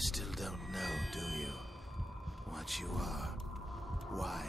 still don't know, do you? What you are. Why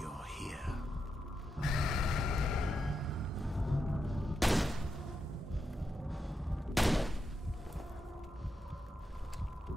you're here.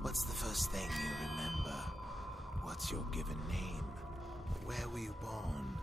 What's the first thing you remember? What's your given name? Where were you born?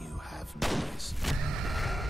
You have no history.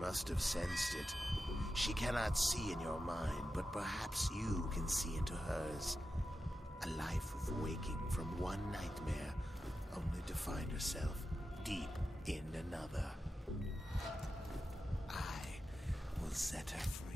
Must have sensed it. She cannot see in your mind, but perhaps you can see into hers. A life of waking from one nightmare, only to find herself deep in another. I will set her free.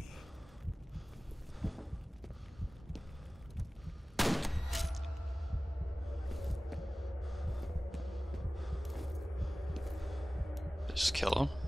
Just kill him.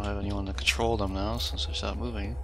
Don't have anyone to control them now since they stopped moving.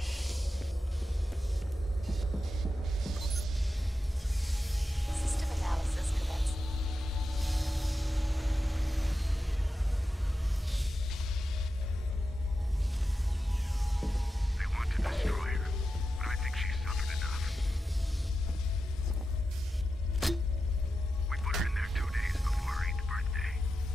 Bye.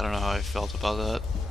I don't know how I felt about that.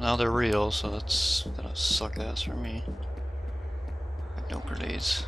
Now they're real, so that's gonna suck ass for me. No grenades.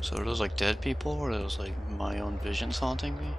So are those like dead people, or are those like my own visions haunting me?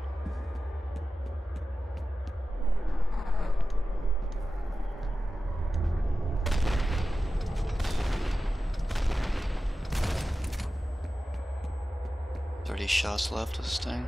Eight shots left of this thing.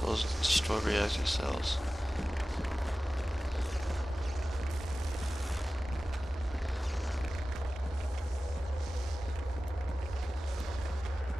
Those destroyed reactor cells.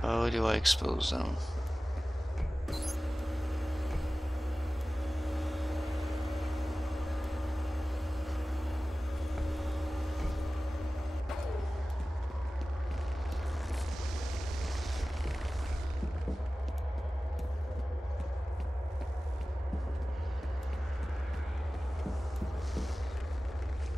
How do I expose them?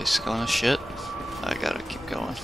Going to shit. I gotta keep going.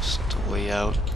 Just the way out.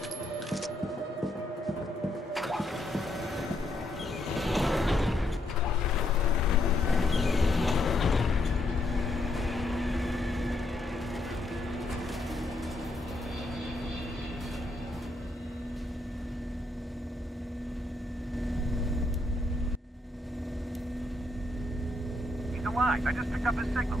Alive. I just picked up his signal.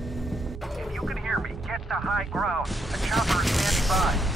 If you can hear me, get to high ground. A chopper is standing by.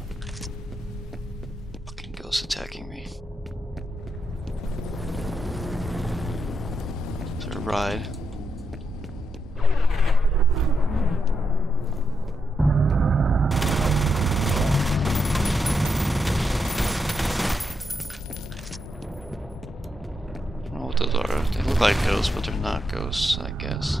Those are. They look like ghosts, but they're not ghosts, I guess.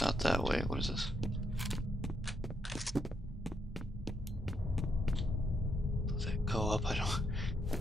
it's not that way. What is this? Does go up? I don't.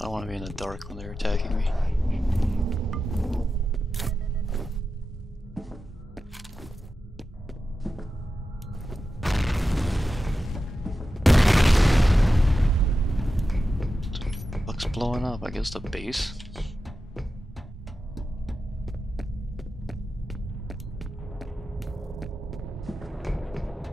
I don't want to be in the dark when they're attacking me. Looks blowing up? I guess the base.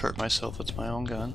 Hurt myself with my own gun.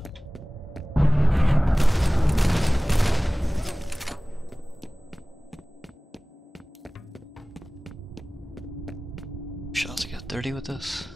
Shots get 30 with this.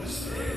I was there.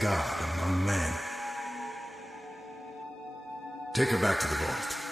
God among men. Take her back to the vault.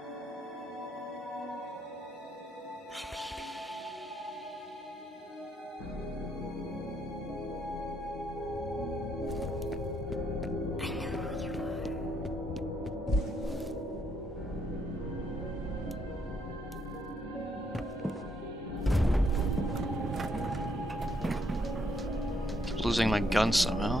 Losing my gun somehow.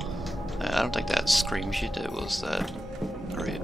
I I don't think that scream she did was that great.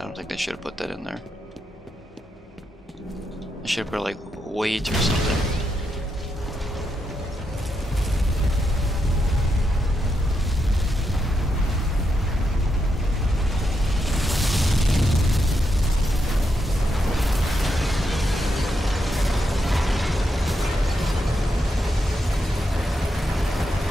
I don't think they should have put that in there. They should have put like weight or something.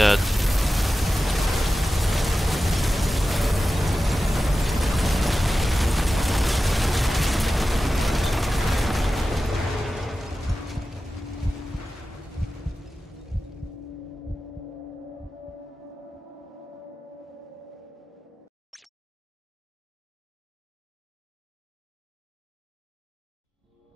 Dead.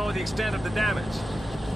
Know the extent of the damage.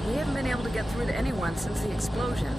We haven't been able to get through to anyone since the explosion.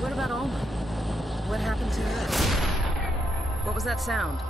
What about Alma? What happened to her? What was that sound?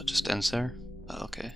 It just ends there? Oh, okay.